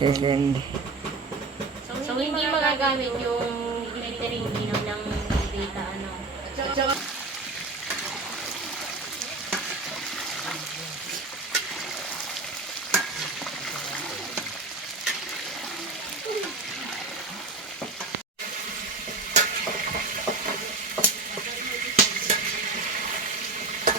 Isesend. So, hindi magagamit yung filtering ino ng data, ano.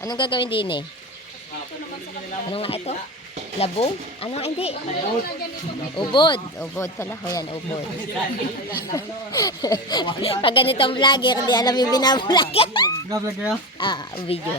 Anong gagawin din eh? Ano nga ito? Labong? Ano nga hindi? Ubod. Ubod pala ko yan, ubod. Pag ganitong vlogger, hindi alam yung binablog. Gabi kayo? ah, video.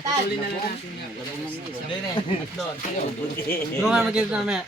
Doon nga magkita namin.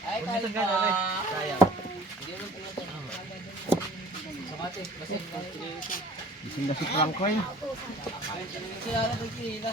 Gising na si Francoin.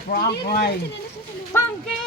Francoin. Pangke!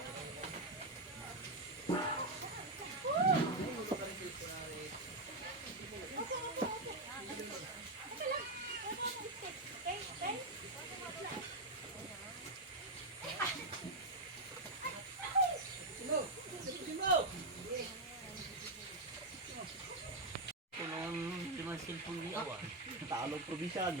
Talo probinsyano.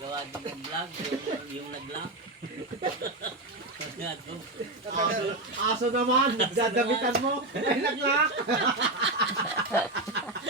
Gawa din ng vlog, yung, yung nag-vlog. Aso, aso naman, dadabitan mo. Ay, naglak. Wala ka pa. Wala ka po.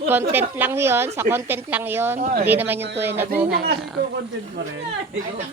Content lang yon Sa content lang yon Hindi naman yung tunay na Hindi na buhay. content mo rin.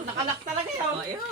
Nakalak talaga yun. Ayo.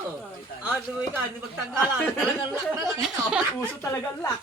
Ah, duwi ka, hindi magtanggalan. Talagang lock talaga. Puso talaga ang lock.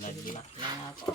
Nag-lock na po.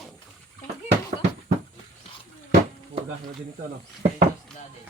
Hugas mo din ito, no? Ayos, daddy.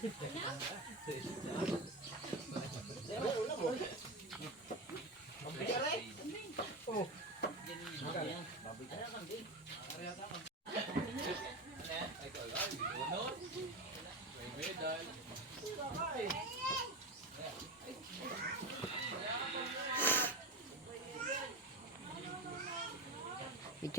Medyo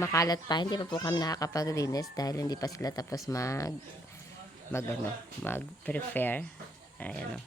makalat pa. Hindi pa po kami nakakapaglinis dahil hindi pa sila tapos mag mag ano, mag prepare. Ayan o.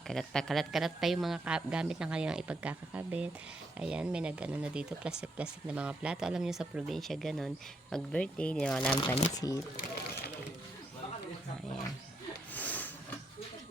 Kalat pa, kalat kalat pa yung mga gamit ng kanilang ipagkakakabit. Ayan, may nag ano na dito, plastic plastic na mga plato. Alam niyo sa probinsya ganun, mag birthday, di na walang panisit. Ayan.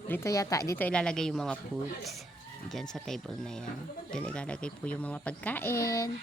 Dito yata, dito ilalagay yung mga foods. Diyan sa table na yan. Diyan ilalagay po yung mga pagkain.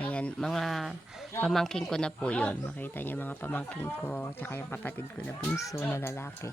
Ayan, mga pamangking ko na po yun. Makita niyo mga pamangking ko, tsaka yung kapatid ko na bunso na lalaki.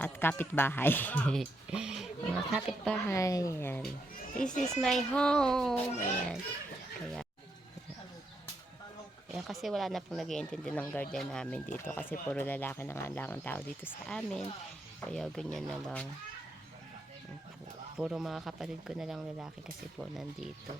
At kapitbahay. mga kapitbahay. Ayan. This is my home. Ayan. Kaya, Ayan, kasi wala na pong nag-iintindi ng guardian namin dito kasi puro lalaki na nga lang ang tao dito sa amin. Kaya ganyan na lang. Puro mga kapatid ko na lang lalaki kasi po nandito.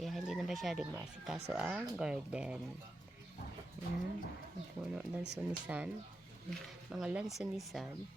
Kaya hindi na masyadong masikaso ang garden. Yan. Ang puno ng sunisan. Mga lansunisan.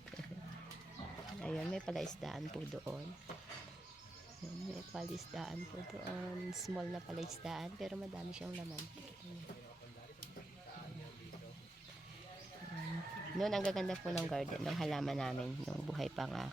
Ayun, may palaisdaan po doon. Yan, may palaisdaan po doon. Small na palaisdaan, pero madami siyang laman. Noon, ang gaganda po ng garden, ng halaman namin, nung buhay pa ang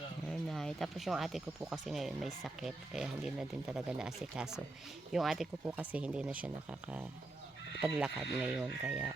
aking nanay. Tapos yung ate ko po kasi ngayon may sakit, kaya hindi na din talaga naasikaso. Yung ate ko po kasi hindi na siya nakakapaglakad ngayon, kaya,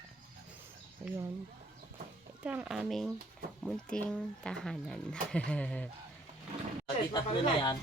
ayun. Ito ang aming munting tahanan. Pati tatlo na yan.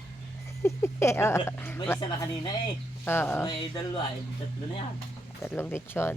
Oo. May isa na kanina eh. Oo. May dalawa eh. Tatlo na yan. Tatlong lechon.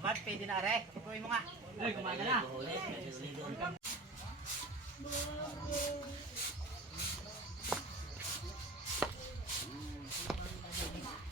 Abad, pwede na re. Ikuhin mo nga. Ay, kumaga na.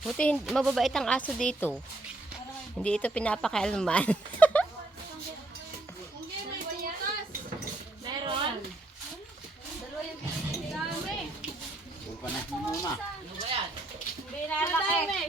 Buti mababait ang aso dito. Hindi ito pinapakaalaman. Meron. Panas mo muna. Hindi lalaki.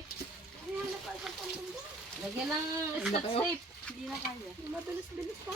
Lagyan ng scotch tape. Hindi na kaya. Mabilis-bilis pa.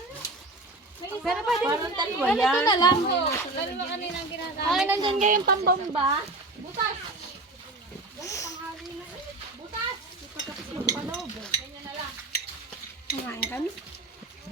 Pero pwede Parang dalawa yan. Ito na lang po. Dalawa kanina ang ginagamit. Ay, nandyan kayo yung pambomba. Butas! Na. Butas! Kumain kami.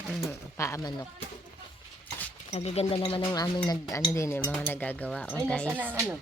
Mm, paamanok. Kagaganda naman ng aming nag, ano din eh, mga nagagawa. Oh, guys, ano?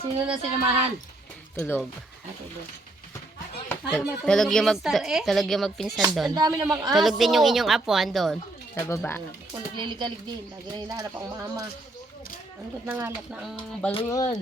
Sino na sinamahan? tulog. Ay, Tul- may tulog yung mag, eh. tulog yung magpinsan doon. Ang dami namang aso. Tulog din yung inyong apo andon sa baba. Kung nagliligalig din, lagi na hinahanap ang mama. Ang gut nang hanap na ang balon.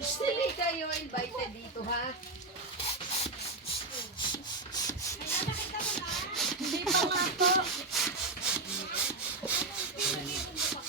Sili kayo invited dito ha.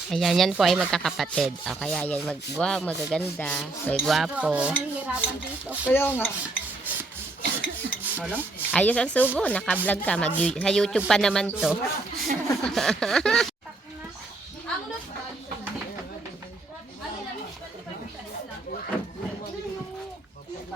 Ayan, yan po ay magkakapatid. O, kaya yan mag wow, magaganda, may gwapo. Hirapan dito. Ayos ang subo, naka-vlog ka. Mag sa YouTube pa naman to.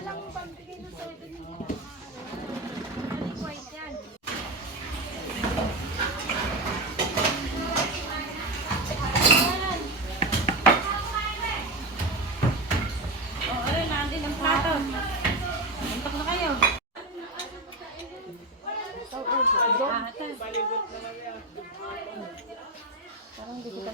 Picture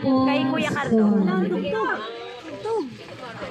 Kay Kuya Cardo.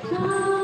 Sasayaw!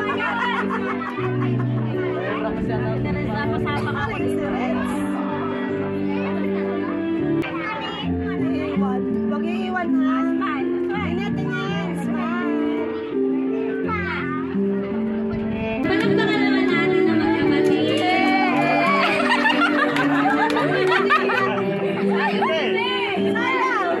Silence!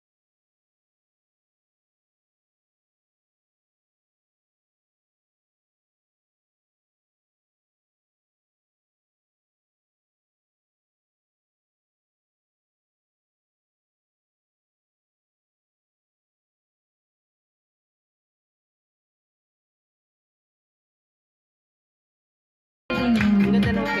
okay.